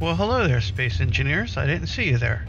Well, hello there, space engineers. I didn't see you there.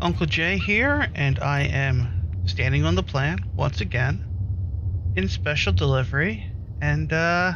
Uncle Jay here, and I am standing on the plan once again in special delivery. And uh,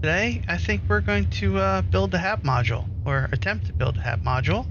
today, I think we're going to uh, build a hab module, or attempt to build a hab module,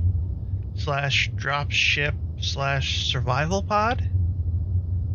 slash drop ship slash survival pod.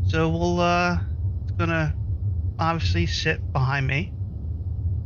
So we'll, uh, it's gonna obviously sit behind me,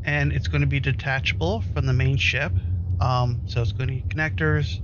and it's going to be detachable from the main ship. Um, so it's going to need connectors,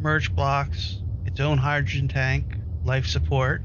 merge blocks, its own hydrogen tank, life support,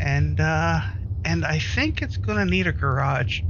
and uh, and I think it's going to need a garage.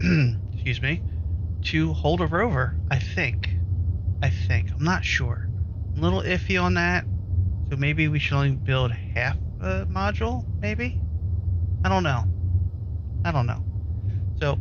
excuse me, to hold a rover. I think. I think. I'm not sure. I'm a little iffy on that. So maybe we should only build half a module. Maybe. I don't know. I don't know. So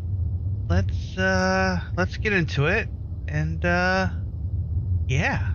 let's uh let's get into it and uh yeah.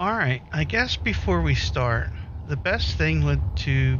All right, I guess before we start, the best thing would to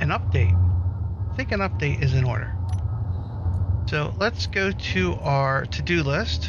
an update. I think an update is in order. So let's go to our to-do list,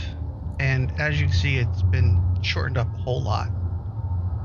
and as you can see, it's been shortened up a whole lot.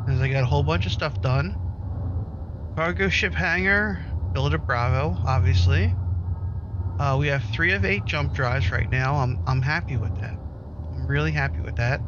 Because I got a whole bunch of stuff done. Cargo ship hangar, build a Bravo, obviously. Uh, we have three of eight jump drives right now. I'm I'm happy with that. I'm really happy with that.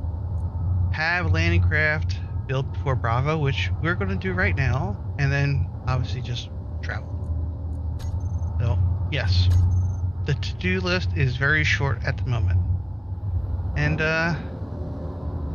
Have landing craft built for Bravo, which we're going to do right now, and then obviously just travel. So yes, the to-do list is very short at the moment, and uh,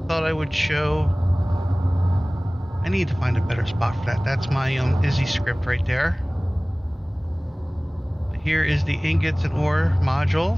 thought I would show. I need to find a better spot for that. That's my um, Isy script right there. Here is the ingots and ore module.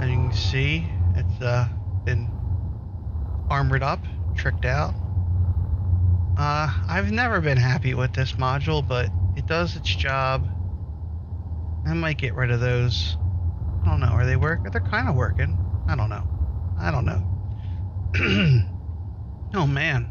And you can see, it's uh, been armored up, tricked out. Uh, I've never been happy with this module, but it does its job. I might get rid of those. I don't know. Are they working? They're kind of working. I don't know. I don't know. oh man.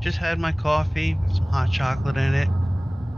Just had my coffee with some hot chocolate in it,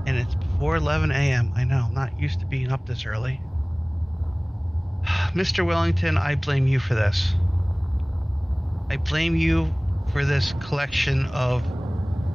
and it's before 11 a.m. I know, I'm not used to being up this early. Mr. Wellington, I blame you for this. I blame you for this collection of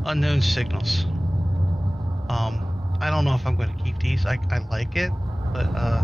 unknown signals. Um, I don't know if I'm going to keep these. I, I like it, but uh,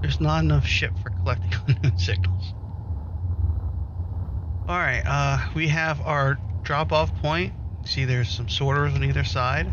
there's not enough ship for collecting unknown signals. All right, uh, we have our drop-off point. See, there's some sorters on either side,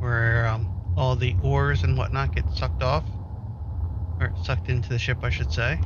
where um, all the ores and whatnot get sucked off, or sucked into the ship, I should say.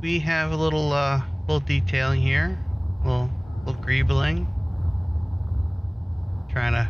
We have a little uh, little detailing here, a little little greebling, trying to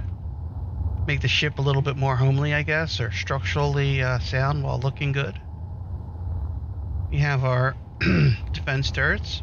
make the ship a little bit more homely, I guess, or structurally uh, sound while looking good. We have our defense turrets.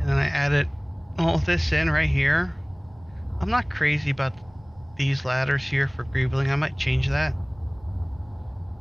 And then I added all this in right here. I'm not crazy about these ladders here for greebling. I might change that.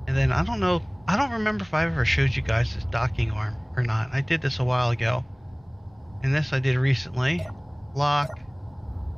And then I don't know. I don't remember if I ever showed you guys this docking arm or not. I did this a while ago. And this I did recently. Lock.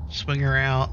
Swing her out.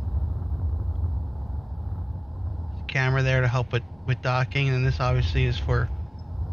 Camera there to help with, with docking. And this obviously is for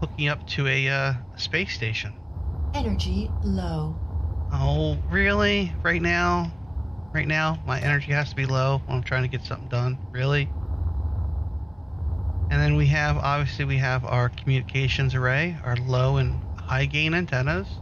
hooking up to a uh, space station. Energy low. Oh, really? Right now? Right now? My energy has to be low when I'm trying to get something done? Really? And then we have, obviously, we have our communications array, our low and high gain antennas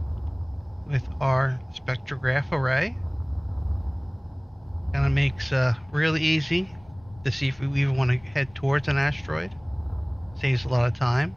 with our spectrograph array. Kind of makes uh, really easy to see if we even want to head towards an asteroid. Saves a lot of time.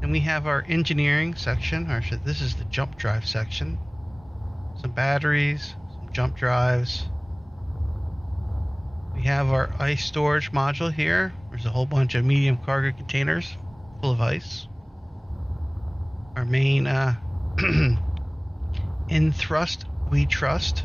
And we have our engineering section, or this is the jump drive section. Some batteries, jump drives. We have our ice storage module here. There's a whole bunch of medium cargo containers full of ice. Our main uh, in thrust, we trust.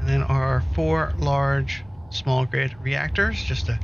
And then our four large small grid reactors just to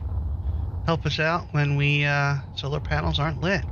help us out when we uh, solar panels aren't lit.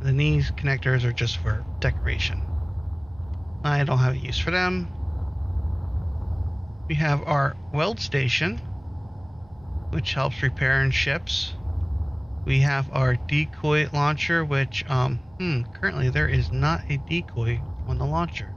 And then these connectors are just for decoration. I don't have a use for them. We have our weld station, which helps repairing ships. We have our decoy launcher, which, um, hmm, currently there is not a decoy on the launcher.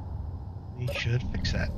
We should fix that.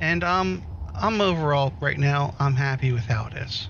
And, um, I'm overall, right now, I'm happy with how it is.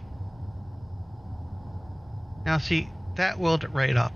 Now, see, that welded right up.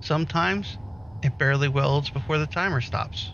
Sometimes it barely welds before the timer stops.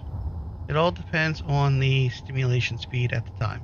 It all depends on the stimulation speed at the time.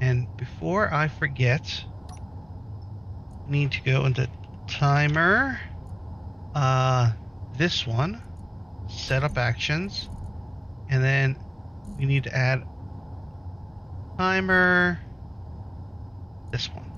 And before I forget, I need to go into timer, uh, this one, setup actions, and then we need to add timer, this one.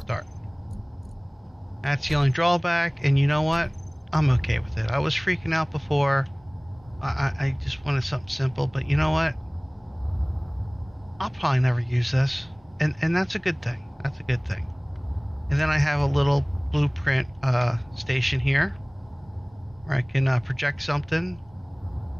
Start. That's the only drawback, and you know what? I'm okay with it. I was freaking out before. I, I just wanted something simple, but you know what? I'll probably never use this, and and that's a good thing. That's a good thing. And then I have a little blueprint uh, station here, where I can uh, project something,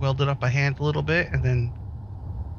weld it up by hand a little bit, and then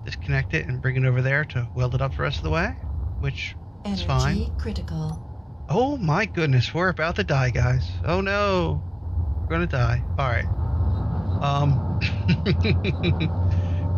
disconnect it and bring it over there to weld it up the rest of the way, which is Energy fine. critical. Oh my goodness, we're about to die, guys. Oh no. Gonna die. Alright. Um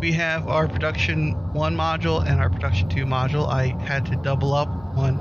we have our production one module and our production two module. I had to double up on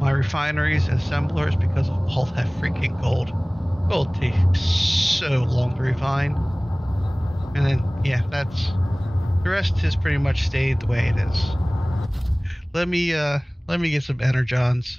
my refineries and assemblers because of all that freaking gold. Gold takes so long to refine. And then yeah, that's the rest has pretty much stayed the way it is. Let me uh let me get some energons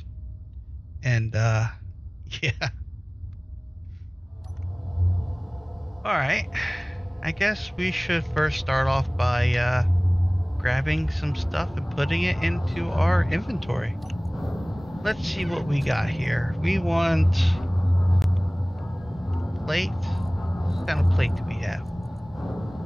and uh yeah all right. I guess we should first start off by uh grabbing some stuff and putting it into our inventory. Let's see what we got here. We want plate. What kind of plate do we have?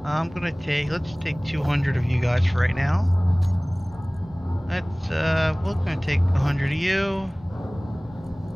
I'm gonna take let's take 200 of you guys for right now. Let's uh we're gonna take 100 of you.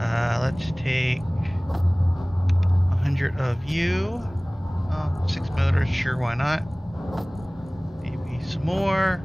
Uh, let's take hundred of you. Uh, six motors, sure, why not? Maybe some more.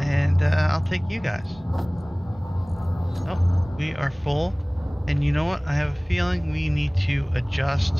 And uh, I'll take you guys. Oh, we are full. And you know what? I have a feeling we need to adjust.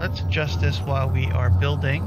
Let's adjust this while we are building.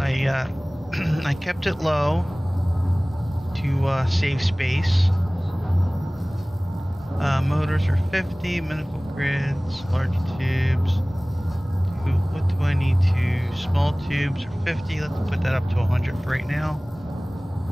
I uh, I kept it low to uh, save space. Uh, motors are 50, metal grids, large tubes. What do I need to? Small tubes are 50. Let's put that up to 100 for right now.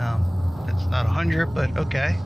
Um, that's not 100, but okay.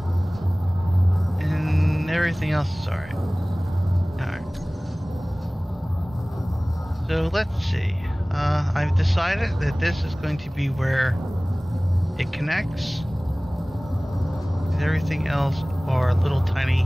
And everything else is alright. Alright. So let's see. Uh, I've decided that this is going to be where it connects. Everything else are little tiny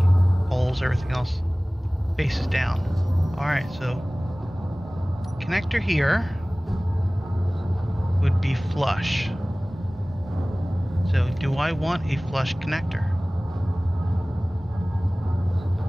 holes, everything else faces down. Alright, so connector here would be flush. So do I want a flush connector?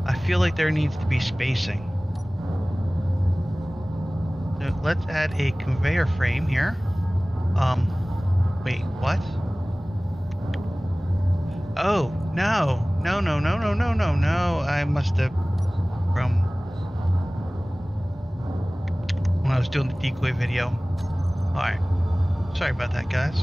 I feel like there needs to be spacing. So let's add a conveyor frame here. Um, wait, what? Oh, no. No, no, no, no, no, no, no. I must have from when I was doing the decoy video. Alright. Sorry about that, guys.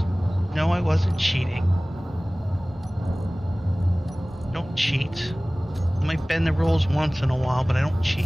No, I wasn't cheating. Don't cheat. I might bend the rules once in a while, but I don't cheat.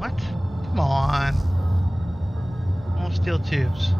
What? Come on. All steel tubes.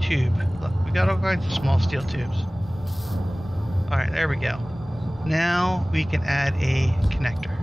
tube. We got all kinds of small steel tubes. Alright, there we go. Now we can add a connector.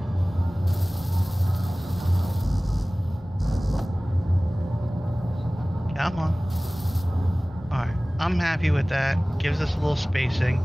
Come on. Alright, I'm happy with that. Gives us a little spacing.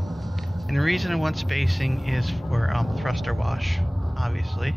And the reason I want spacing is for um, thruster wash, obviously.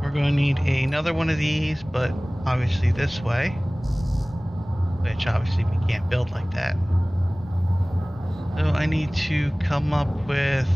We're going to need another one of these, but obviously this way which obviously we can't build like that. So I need to come up with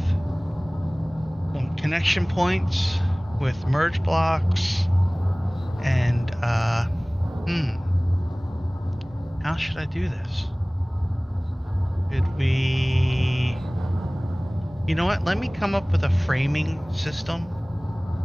some connection points with merge blocks and uh hmm how should I do this? Could we you know what? Let me come up with a framing system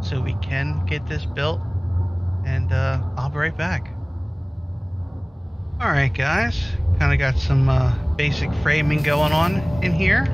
so we can get this built and uh, I'll be right back. Alright guys, kind of got some uh, basic framing going on in here.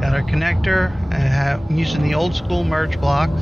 Got our connector. I'm using the old school merge blocks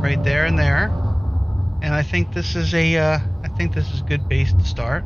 right there and there. And I think this is a, uh, I think this is a good base to start.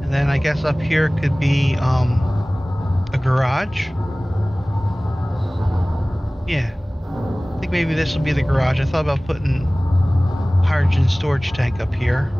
And then I guess up here could be um, a garage. Yeah, I think maybe this will be the garage. I thought about putting hydrogen storage tank up here,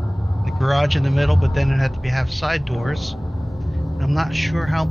the garage in the middle, but then it had to be have side doors. And I'm not sure how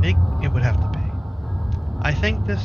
big it would have to be. I think this,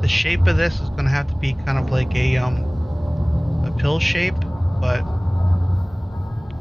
the shape of this is going to have to be kind of like a um, a pill shape, but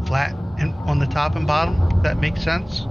flat and on the top and bottom. If that makes sense.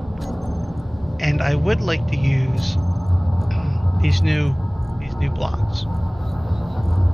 And I would like to use these new these new blocks.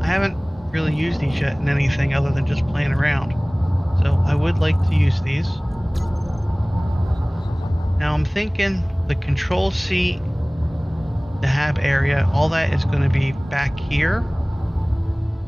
I haven't really used these yet in anything other than just playing around. So I would like to use these. Now I'm thinking the control seat, the hab area, all that is going to be back here.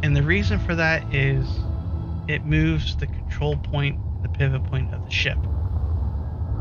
And the reason for that is it moves the control point, the pivot point of the ship.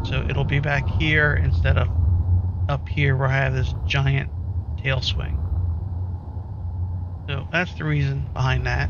So it'll be back here instead of up here where I have this giant tail swing. So that's the reason behind that.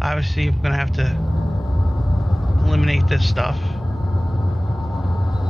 Obviously, I'm going to have to eliminate this stuff.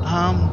Um,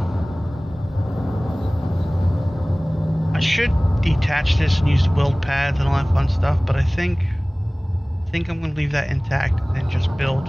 I should detach this and use the weld pads and all that fun stuff, but I think I think I'm going to leave that intact and just build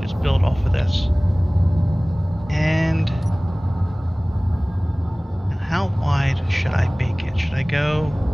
just build off of this. And and how wide should I make it? Should I go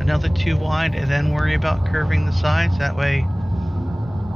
another two wide and then worry about curving the sides? That way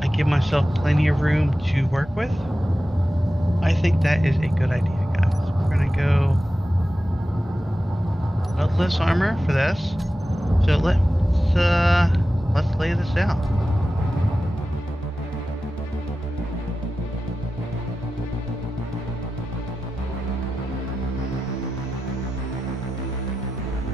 I give myself plenty of room to work with. I think that is a good idea, guys. We're gonna go Bloodless armor for this. So let's uh let's lay this out.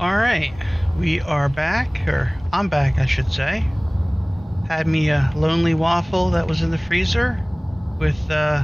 All right, we are back, or I'm back, I should say. Had me a lonely waffle that was in the freezer with uh,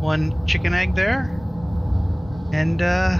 one chicken egg there, and uh,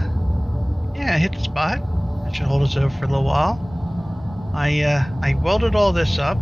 yeah, hit the spot. That should hold us over for a little while. I uh, I welded all this up.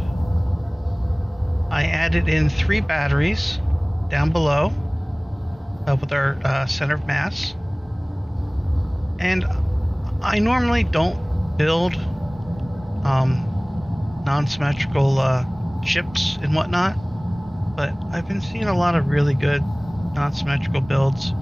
I added in three batteries down below uh, with our uh, center of mass, and I normally don't build um, non-symmetrical uh, ships and whatnot, but I've been seeing a lot of really good non-symmetrical builds.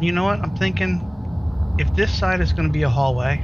You know what? I'm thinking if this side is going to be a hallway,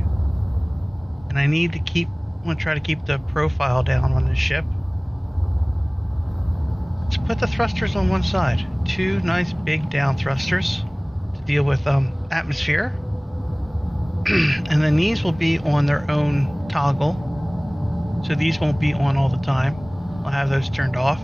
and I need to keep, I'm going to try to keep the profile down on this ship. Let's put the thrusters on one side. Two nice big down thrusters to deal with um, atmosphere and then these will be on their own toggle. So these won't be on all the time. I'll have those turned off.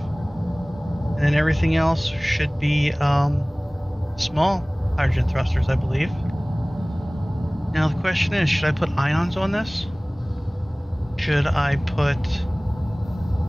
And then everything else should be um, small hydrogen thrusters, I believe. Now the question is, should I put ions on this? Should I put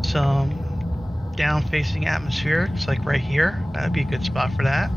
some down-facing atmospherics, like right here? That would be a good spot for that.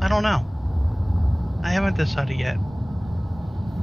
I don't know. I haven't decided yet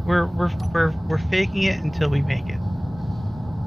we're we're we're we're faking it until we make it.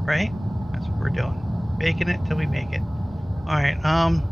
Right? That's what we're doing. Faking it till we make it. All right. Um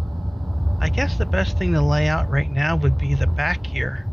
I guess the best thing to lay out right now would be the back here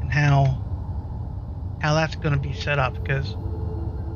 and how how that's going to be set up because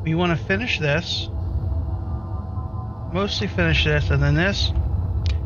we want to finish this mostly finish this and then this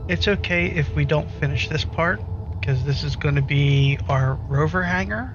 it's okay if we don't finish this part because this is going to be our rover hangar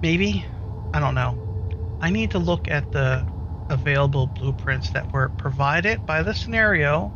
maybe I don't know. I need to look at the available blueprints that were provided by the scenario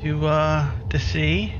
to uh, to see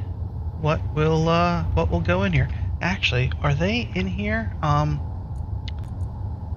what will uh, what will go in here. Actually, are they in here? Um,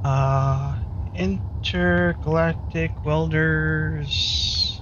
uh, intergalactic welders.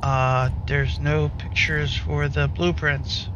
Uh, there's no pictures for the blueprints.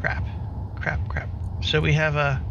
Crap, crap, crap. So we have a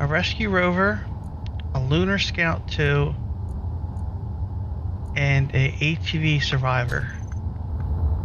a rescue rover, a lunar scout 2, and a ATV survivor.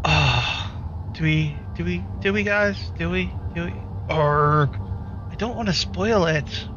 Oh, do we do we do we guys? Do we do we Arg. I don't want to spoil it.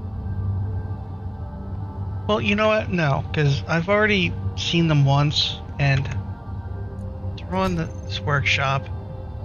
Well, you know what? No, because I've already seen them once, and on this workshop.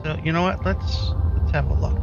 So you know what? Let's let's have a look.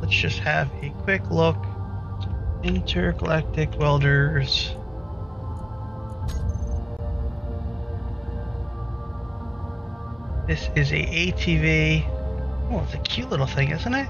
Let's just have a quick look. Intergalactic welders. This is a ATV. Oh, it's a cute little thing, isn't it?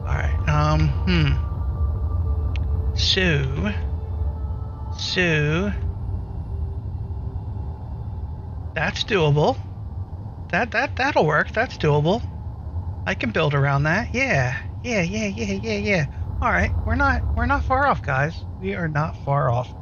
Alright, um, hmm. So, so, that's doable. That, that, that'll work. That's doable. I can build around that. Yeah, yeah, yeah, yeah, yeah, yeah. All right, we're not we're not far off, guys. We are not far off.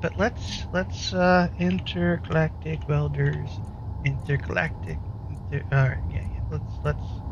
But let's let's uh, intergalactic welders, intergalactic. Inter, all right, yeah, yeah. Let's let's.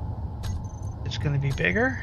It's gonna be bigger.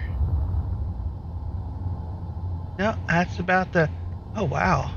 No, that's about the. Oh wow,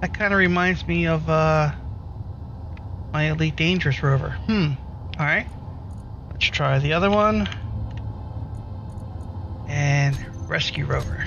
that kind of reminds me of uh, my Elite Dangerous rover. Hmm. All right. Let's try the other one rescue rover.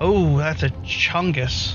Oh, that's a chungus.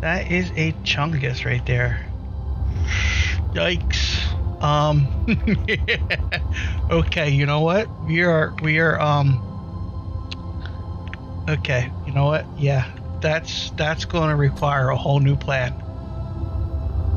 That is a chungus right there. Yikes. Um Okay, you know what? We are we are um Okay, you know what? Yeah. That's that's going to require a whole new plan.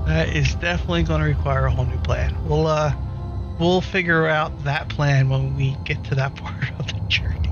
That is definitely going to require a whole new plan. We'll uh we'll figure out that plan when we get to that part of the journey.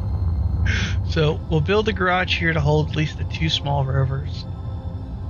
So we'll build a garage here to hold at least the two small rovers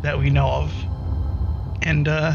that we know of. And uh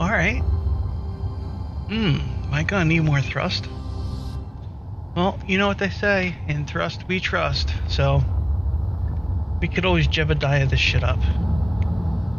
alright. Hmm, am I gonna need more thrust? Well, you know what they say, in thrust we trust, so we could always Jebediah this shit up.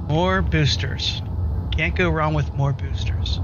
More boosters. Can't go wrong with more boosters.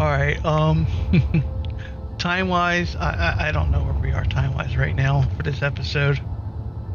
Alright, um time wise, I, I, I don't know where we are time wise right now for this episode.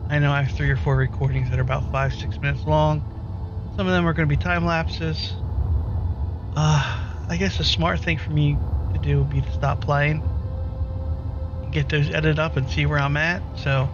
I know I have three or four recordings that are about five, six minutes long. Some of them are going to be time lapses. Uh, I guess a smart thing for me to do would be to stop playing, get those edited up, and see where I'm at. So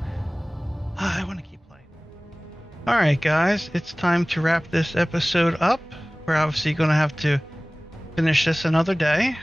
uh, I want to keep playing. All right, guys, it's time to wrap this episode up. We're obviously going to have to finish this another day.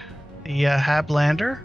The uh, Hab-Lander.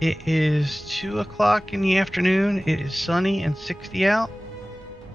It is 2 o'clock in the afternoon. It is sunny and 60 out.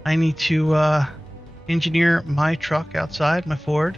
I need to uh, engineer my truck outside, my Ford.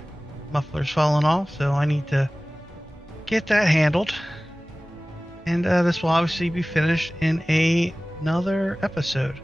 Muffler's falling off, so I need to get that handled. And uh, this will obviously be finished in a, another episode.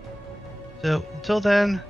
So until then,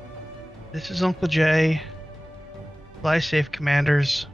this is Uncle Jay. Fly safe, commanders.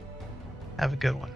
Have a good one.